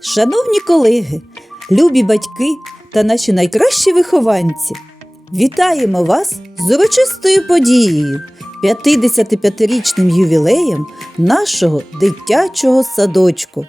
Шановні колеги, любі батьки та наші найкращі вихованці, вітаємо вас з урочистою подією 55-річним ювілеєм нашого дитячого садочку.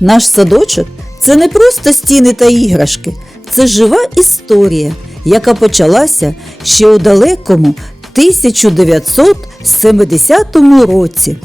Наш садочок це не просто стіни та іграшки, це жива історія, яка почалася ще у далекому 1970 році.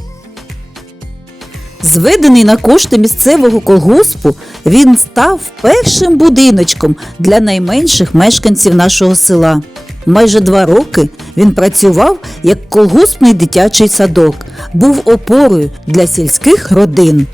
Зведений на кошти місцевого колгоспу, він став першим будиночком для найменших мешканців нашого села. Майже два роки він працював як колгоспний дитячий садок, був опорою для сільських родин.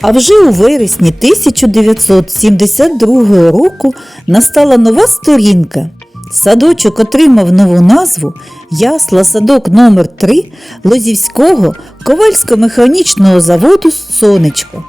А вже у вересні 1972 року настала нова сторінка. Садочок отримав нову назву Ясла садок номер 3 Лозівського ковальсько-механічного заводу Сонечко.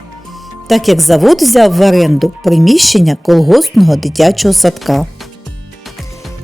Так як завод взяв в оренду приміщення колгоспного дитячого садка.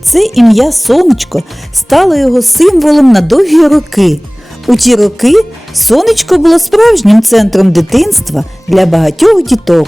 Це ім'я Сонечко стало його символом на довгі роки. У ті роки сонечко було справжнім центром дитинства для багатьох діток.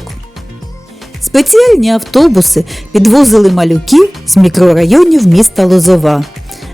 Спеціальні автобуси підвозили малюків з мікрорайонів міста Лозова.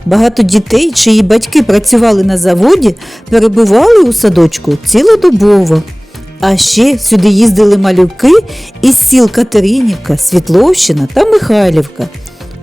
Багато дітей, чиї батьки працювали на заводі, перебували у садочку цілодобово. А ще сюди їздили малюки із сіл Катеринівка, Світловщина та Михайлівка.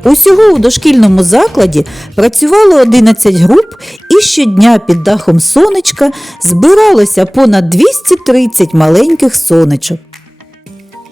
Усього у дошкільному закладі працювало 11 груп і щодня під дахом сонечка збиралося понад 230 маленьких сонечок.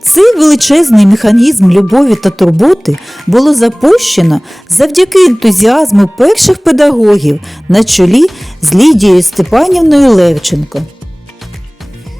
Цей величезний механізм любові та турботи було запущено завдяки ентузіазму перших педагогів на чолі з Лідією Степанівною Левченко.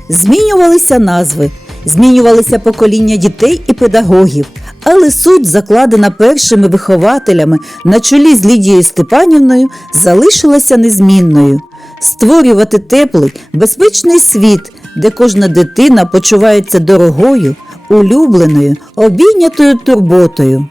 Змінювалися назви, змінювалися покоління дітей і педагогів, але суть, закладена першими вихователями на чолі з Лідією Степанівною, залишилася незмінною. Створювати теплий, безпечний світ, де кожна дитина почувається дорогою, улюбленою, обійнятою турботою.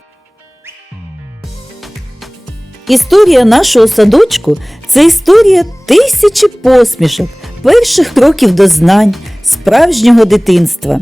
Історія нашого садочку це історія тисячі посмішок, перших кроків до знань, справжнього дитинства.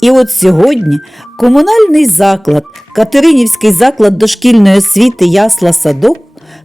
І от сьогодні комунальний заклад, Катеринівський заклад дошкільної освіти Ясла Садок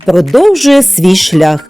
продовжує свій шлях.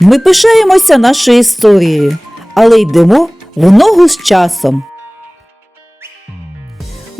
Ми пишаємося нашою історією, але йдемо в ногу з часом.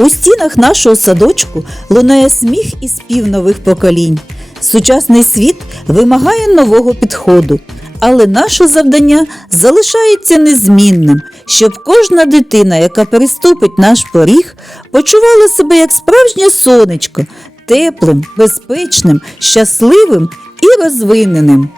У стінах нашого садочку лунає сміх і спів нових поколінь. Сучасний світ вимагає нового підходу, але наше завдання залишається незмінним, щоб кожна дитина, яка переступить наш поріг, почувала себе як справжнє сонечко, теплим, безпечним, щасливим і розвиненим.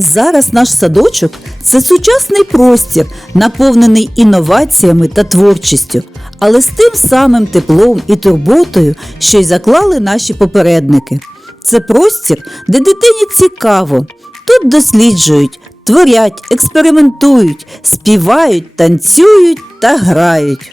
Зараз наш садочок це сучасний простір, наповнений інноваціями та творчістю, але з тим самим теплом і турботою, що й заклали наші попередники. Це простір, де дитині цікаво. Тут досліджують, творять, експериментують, співають, танцюють та грають.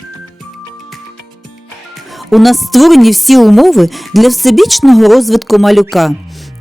У нас створені всі умови для всебічного розвитку малюка.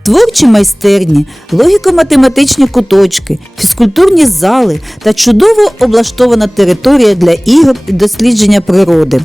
Творчі майстерні, логіко-математичні куточки, фізкультурні зали та чудово облаштована територія для ігор і дослідження природи.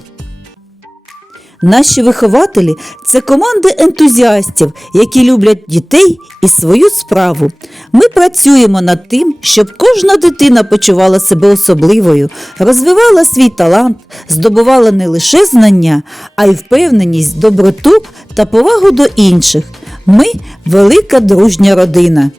Наші вихователі це команди ентузіастів, які люблять дітей і свою справу. Ми працюємо над тим, щоб кожна дитина почувала себе особливою, розвивала свій талант, здобувала не лише знання, а й впевненість, доброту та повагу до інших. Ми велика дружня родина.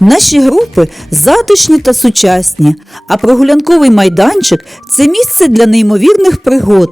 Наші групи затишні та сучасні, а прогулянковий майданчик це місце для неймовірних пригод.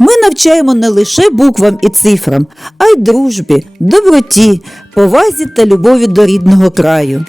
Ми навчаємо не лише буквам і цифрам, а й дружбі, доброті, повазі та любові до рідного краю.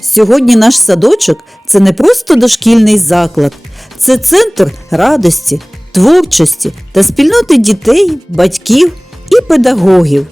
Сьогодні наш садочок це не просто дошкільний заклад, це центр радості, творчості та спільноти дітей, батьків педагогів.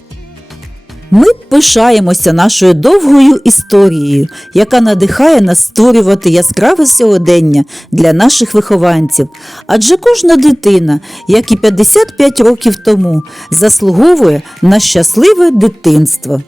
Ми пишаємося нашою довгою історією, яка надихає нас створювати яскраве сьогодення для наших вихованців. Адже кожна дитина, як і 55 років тому, заслуговує на щасливе дитинство.